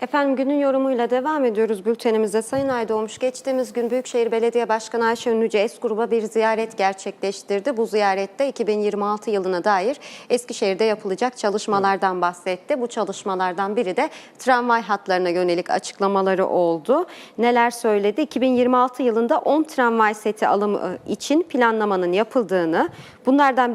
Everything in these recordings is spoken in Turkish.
Efendim günün yorumuyla devam ediyoruz bültenimize. Sayın Aydoğmuş geçtiğimiz gün Büyükşehir Belediye Başkanı Ayşe Ünlüce Esgrub'a bir ziyaret gerçekleştirdi. Bu ziyarette 2026 yılına dair Eskişehir'de yapılacak çalışmalardan bahsetti. Bu çalışmalardan biri de tramvay hatlarına yönelik açıklamaları oldu. Neler söyledi? 2026 yılında 10 tramvay seti alımı için planlamanın yapıldığını, bunlardan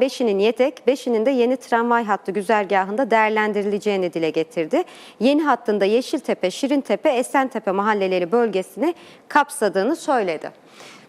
5'inin yedek, 5'inin de yeni tramvay hattı güzergahında değerlendirileceğini dile getirdi. Yeni hattında Yeşiltepe, Şirintepe, Esentepe mahalleleri bölgesini kapsadığını söyledi.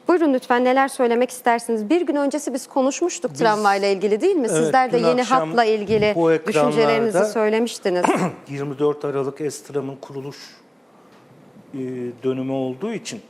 Buyurun lütfen neler söylemek istersiniz? Bir gün öncesi biz konuşmuştuk tramvayla ilgili değil mi? Evet, Sizler de dün yeni hatla ilgili düşüncelerinizi söylemiştiniz. 24 Aralık Estram'ın kuruluş e, dönümü olduğu için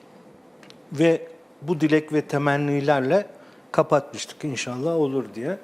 ve bu dilek ve temennilerle kapatmıştık inşallah olur diye.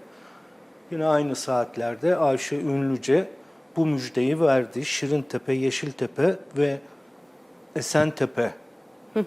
Yine aynı saatlerde Ayşe Ünlüce bu müjdeyi verdi. Şirintepe, Yeşiltepe ve Esentepe e,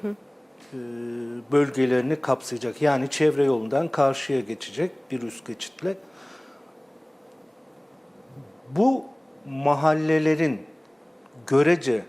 bölgelerini kapsayacak. Yani çevre yolundan karşıya geçecek bir üst geçitle. Bu mahallelerin görece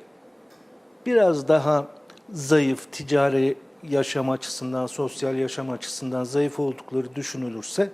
biraz daha zayıf ticari yaşam açısından, sosyal yaşam açısından zayıf oldukları düşünülürse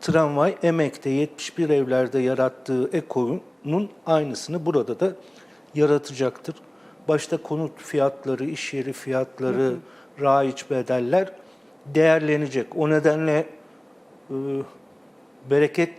tramvay emekte 71 evlerde yarattığı ekonun aynısını burada da yaratacaktır. Başta konut fiyatları, iş yeri fiyatları, raiç bedeller değerlenecek. O nedenle e, bereket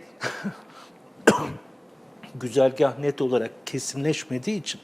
güzergah net olarak kesinleşmediği için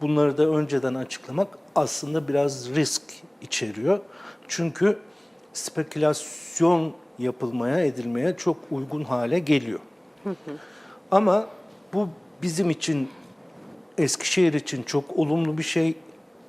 bunları da önceden açıklamak aslında biraz risk içeriyor. Çünkü spekülasyon yapılmaya, edilmeye çok uygun hale geliyor. Ama bu bizim için, Eskişehir için çok olumlu bir şey.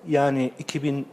Yani 2000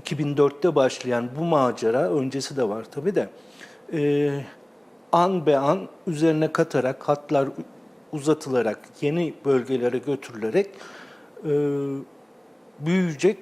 2004'te başlayan bu macera, öncesi de var tabii de, e, an be an üzerine katarak, hatlar uzatılarak, yeni bölgelere götürülerek e, büyüyecek.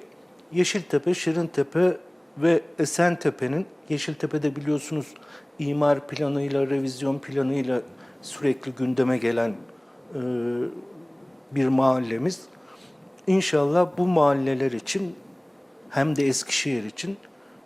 Yeşiltepe, Şirintepe ve Esentepe'nin, Yeşiltepe'de biliyorsunuz imar planıyla, revizyon planıyla sürekli gündeme gelen e, bir mahallemiz. İnşallah bu mahalleler için hem de Eskişehir için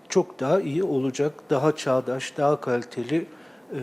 çok daha iyi olacak, daha çağdaş, daha kaliteli e,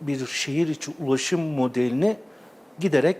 bir şehir içi ulaşım modelini giderek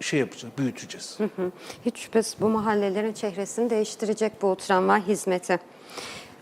şey yapacağız, büyüteceğiz. Hiç şüphesiz bu mahallelerin çehresini değiştirecek bu tramvay hizmeti.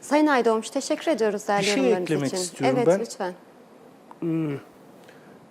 Sayın Aydoğmuş teşekkür ediyoruz değerli Bir şey yorumlarınız eklemek için. istiyorum evet ben. lütfen.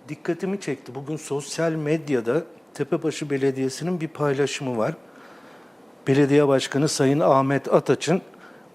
Dikkatimi çekti. Bugün sosyal medyada Tepebaşı Belediyesi'nin bir paylaşımı var. Belediye Başkanı Sayın Ahmet Ataç'ın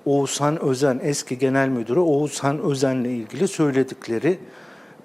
Oğuzhan Özen, eski genel müdürü Oğuzhan Özen'le ilgili söyledikleri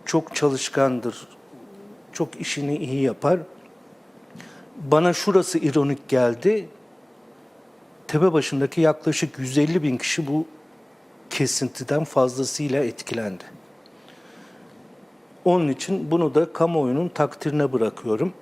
çok çalışkandır, çok işini iyi yapar. Bana şurası ironik geldi. Tepebaşı'ndaki yaklaşık 150 bin kişi bu kesintiden fazlasıyla etkilendi. Onun için bunu da kamuoyunun takdirine bırakıyorum.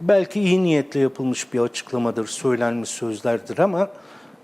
Belki iyi niyetle yapılmış bir açıklamadır, söylenmiş sözlerdir ama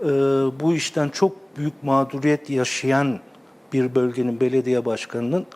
e, bu işten çok büyük mağduriyet yaşayan bir bölgenin belediye başkanının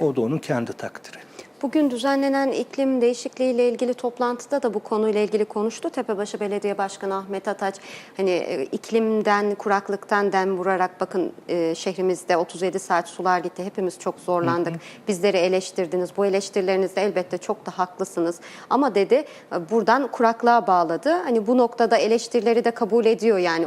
o da onun kendi takdiri. Bugün düzenlenen iklim değişikliği ile ilgili toplantıda da bu konuyla ilgili konuştu. Tepebaşı Belediye Başkanı Ahmet Ataç hani e, iklimden, kuraklıktan dem vurarak bakın e, şehrimizde 37 saat sular gitti. Hepimiz çok zorlandık. Bizleri eleştirdiniz. Bu eleştirilerinizde elbette çok da haklısınız. Ama dedi e, buradan kuraklığa bağladı. Hani bu noktada eleştirileri de kabul ediyor yani.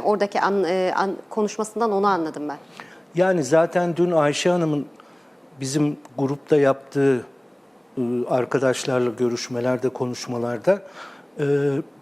Oradaki an, e, an- konuşmasından onu anladım ben. Yani zaten dün Ayşe Hanım'ın bizim grupta yaptığı arkadaşlarla görüşmelerde, konuşmalarda e,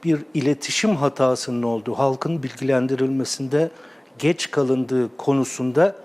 bir iletişim hatasının olduğu, halkın bilgilendirilmesinde geç kalındığı konusunda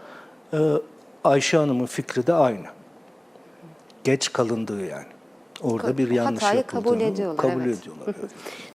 e, Ayşe Hanım'ın fikri de aynı. Geç kalındığı yani. Orada bir yanlış Hatayı yapıldığını kabul ediyorlar, Kabul evet. ediyorlar. evet.